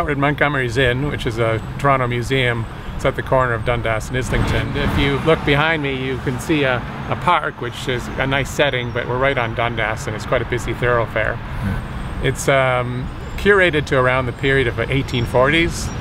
we're at Montgomery's Inn, which is a Toronto museum. It's at the corner of Dundas and Islington. If you look behind me, you can see a, a park, which is a nice setting, but we're right on Dundas and it's quite a busy thoroughfare. Mm. It's um, curated to around the period of the 1840s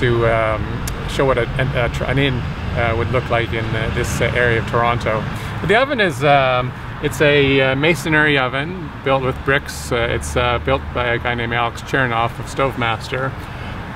to um, show what a, a, an inn uh, would look like in uh, this uh, area of Toronto. The oven is um, it's a uh, masonry oven built with bricks. Uh, it's uh, built by a guy named Alex Chernoff of Stovemaster.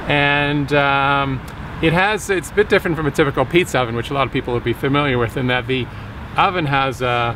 And um, it has, it's a bit different from a typical pizza oven, which a lot of people would be familiar with, in that the oven has uh,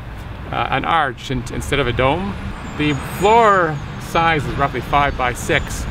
an arch in, instead of a dome. The floor size is roughly five by six.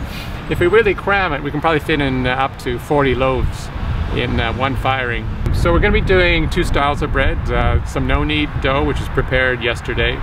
If we really cram it, we can probably fit in up to 40 loaves in one firing. So we're going to be doing two styles of bread, uh, some no-knead dough, which was prepared yesterday,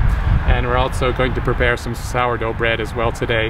and we're also going to prepare some sourdough bread as well today.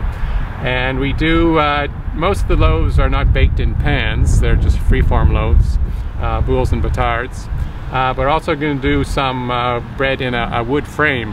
And we do, uh, most of the loaves are not baked in pans, they're just freeform loaves, uh, boules and batards. Uh, but we're also going to do some uh, bread in a, a, wood frame,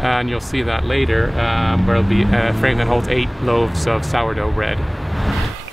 and you'll see that later, um, where it'll be a frame that holds eight loaves of sourdough bread.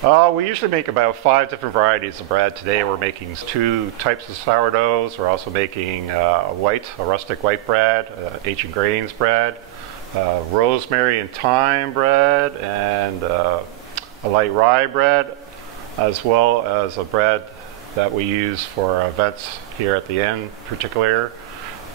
Uh, we usually make about five different varieties of bread. Today we're making two types of sourdoughs. We're also making uh, a white, a rustic white bread, uh, ancient grains bread, uh, rosemary and thyme bread, and uh, a light rye bread, as well as a bread that we use for our events here at the inn, particularly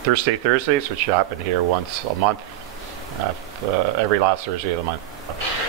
Thirsty Thursdays, which happen here once a month, uh, every last Thursday of the month.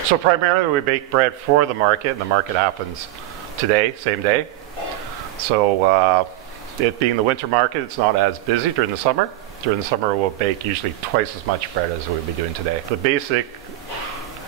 So primarily we bake bread for the market, and the market happens today, same day. So uh, it being the winter market, it's not as busy during the summer. During the summer we'll bake usually twice as much bread as we'll be doing today. The basic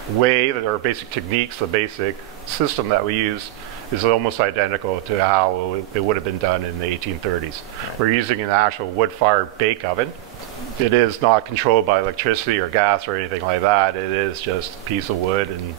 way, that, or basic techniques, the basic system that we use is almost identical to how it would have been done in the 1830s. We're using an actual wood-fired bake oven it is not controlled by electricity or gas or anything like that. It is just a piece of wood and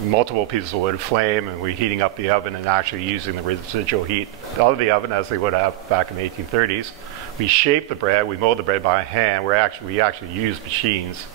multiple pieces of wood flame and we're heating up the oven and actually using the residual heat out of the oven as they would have back in the 1830s. We shape the bread, we mold the bread by hand. We're actually, we actually use machines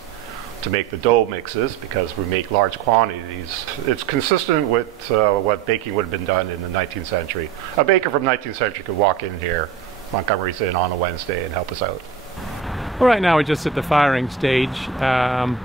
to make the dough mixes because we make large quantities. It's consistent with uh, what baking would have been done in the 19th century. A baker from 19th century could walk in here, Montgomery's Inn on a Wednesday and help us out. Well, right now we're just at the firing stage. Um,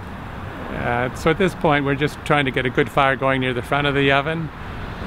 uh, so at this point we're just trying to get a good fire going near the front of the oven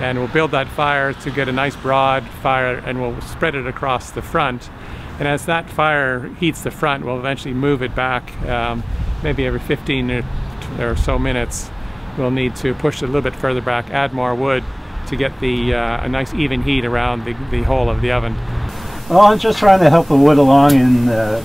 and we'll build that fire to get a nice broad fire and we'll spread it across the front. And as that fire heats the front, we'll eventually move it back um, maybe every 15 or, so minutes. We'll need to push it a little bit further back, add more wood to get the uh, a nice even heat around the, the whole of the oven. Well, I'm just trying to help the wood along in, uh,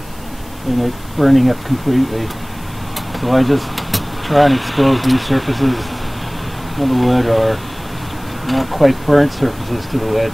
and it burning up completely. So I just try and expose these surfaces of the wood or not quite burnt surfaces to the wood.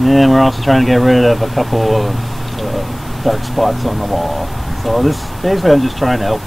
And we're also trying to get rid of a couple of uh, dark spots on the wall. So this basically I'm just trying to help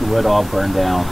the wood all burn down.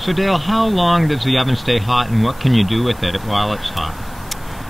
So Dale, how long does the oven stay hot and what can you do with it while it's hot?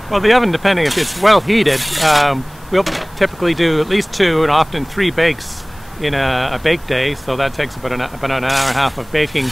Well, the oven, depending if it's well heated, um, we'll typically do at least two and often three bakes in a, a bake day, so that takes about an, about an hour and a half of baking.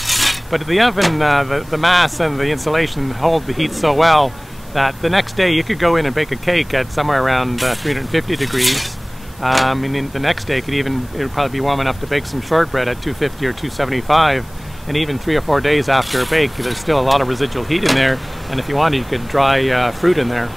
But the oven, uh, the, the mass and the insulation hold the heat so well that the next day you could go in and bake a cake at somewhere around uh, 350 degrees. Um, and the next day could even, it would probably be warm enough to bake some shortbread at 250 or 275. And even three or four days after a bake, there's still a lot of residual heat in there. And if you wanted, you could dry uh, fruit in there.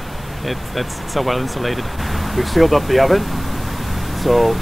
It, that's so well insulated. We've sealed up the oven. So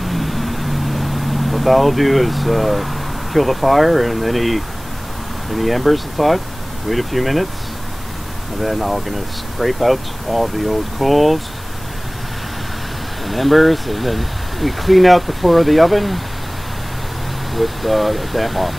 what that'll do is uh, kill the fire and any any embers inside. Wait a few minutes, and then I'm gonna scrape out all the old coals and embers, and then we clean out the floor of the oven with uh, a damp mop.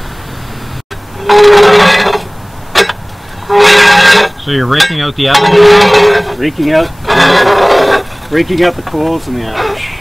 So you're raking out the oven? Raking out, uh, raking out the coals and the ash.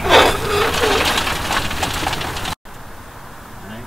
Thank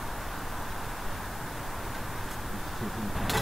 you.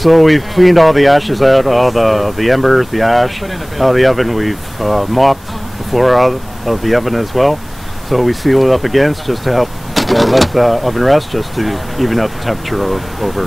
So we've cleaned all the ashes out, all the, the embers, the ash out of the oven. We've uh, mopped the floor out of the oven as well. So we seal it up against just to help uh, let the oven rest, just to even out the temperature o- over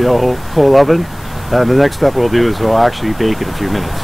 the whole, whole oven. And the next step we'll do is we'll actually bake in a few minutes.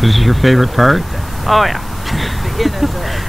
This is your favorite part? Oh yeah.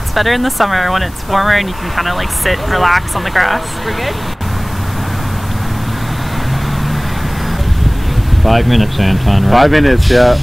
it's better in the summer when it's warmer and you can kind of like sit and relax on the grass. We're good. Five minutes, Anton, right? Five minutes, yeah.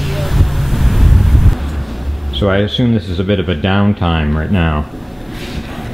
So I assume this is a bit of a downtime right now.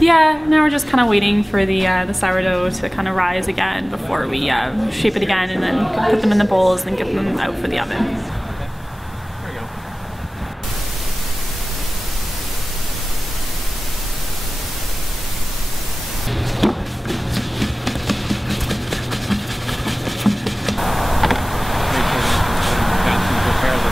Yeah, now we're just kind of waiting for the uh, the sourdough to kind of rise again before we uh, shape it again and then put them in the bowls and get them out for the oven.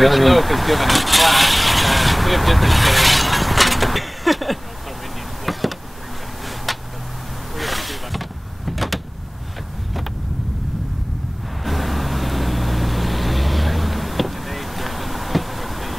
Each loaf is given in flats, and we have different shapes. So we need to look up three minutes. We have two left. And they turned in the with the,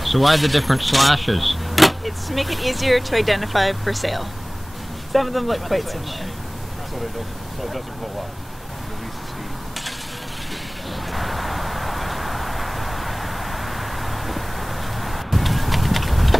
uh, So why the different slashes? It's to make it easier to identify for sale. Some of them look quite similar. So, so it doesn't blow up. Releases heat.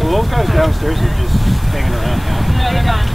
Well, those guys downstairs are just hanging around now. No, they're gone.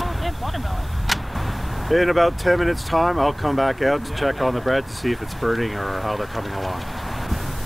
Oh, they have watermelon. In about 10 minutes time, I'll come back out to check on the bread to see if it's burning or how they're coming along.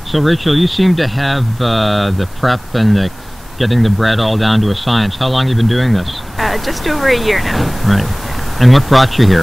So Rachel, you seem to have uh, the prep and the getting the bread all down to a science. How long have you been doing this? Uh, just over a year now. Right. And what brought you here?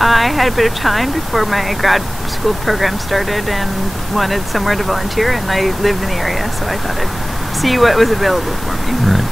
I had a bit of time before my grad school program started and wanted somewhere to volunteer, and I lived in the area, so I thought I'd see what was available for me. Right.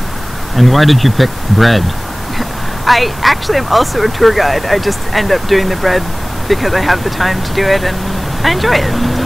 And why did you pick bread? I actually am also a tour guide. I just end up doing the bread because I have the time to do it and I enjoy it.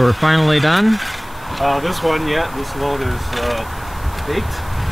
So we're finally done. Uh, this one, yeah, this load is uh, baked.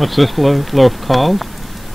What's this lo- loaf called?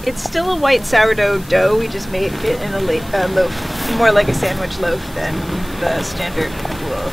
It's still a white sourdough dough. We just made it in a la- uh, loaf, more like a sandwich loaf than the standard loaf.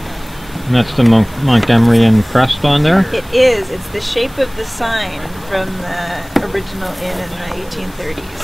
And that's the Mon- Montgomeryan crest on there. It is. It's the shape of the sign from the original inn in the 1830s.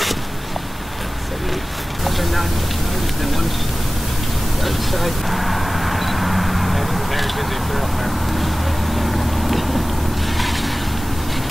So we Very busy thoroughfare.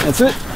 That's it.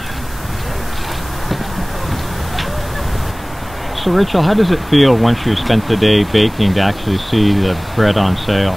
So Rachel, how does it feel once you've spent the day baking to actually see the bread on sale?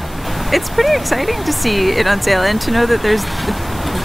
it's pretty exciting to see it on sale and to know that there's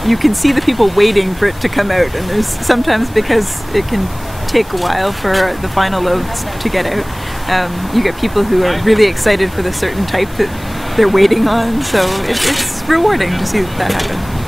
you can see the people waiting for it to come out. And there's sometimes because it can take a while for the final loaves to get out um, you get people who are really excited for the certain type that they're waiting on. So it, it's rewarding to see that happen